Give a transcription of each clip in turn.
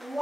1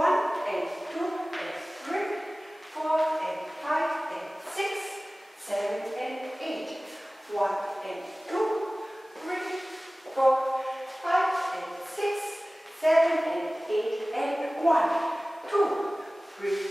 and 2 and 3, 4 and 5 and 6, 7 and 8, 1 and 2, 3, 4, 5 and 6, 7 and 8 and 1, 2, 3,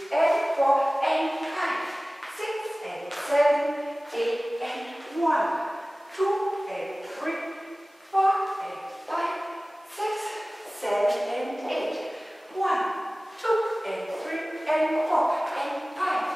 and four and five,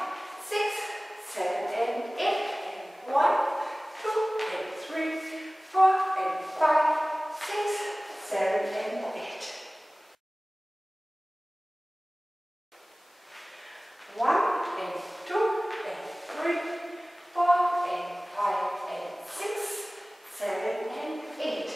six, seven and eight and one, two and three, four and five, six, seven and eight. One and two and three, four and five and six, seven and eight.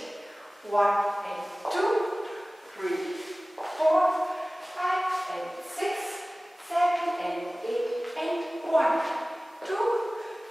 One and two, three, four, five and six, seven and eight and one, two,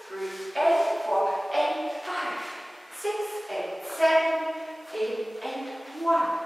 three and four and five, six and seven, eight and one,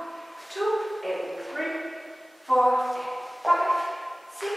two and three, four and five, six,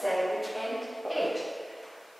seven and eight.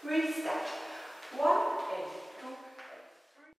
Reset. One and two and three.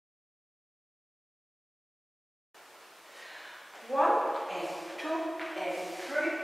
One and two and three,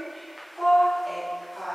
four and five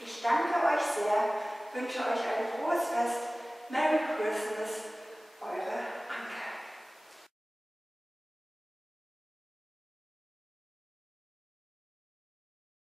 Ich danke euch sehr, wünsche euch ein frohes Fest.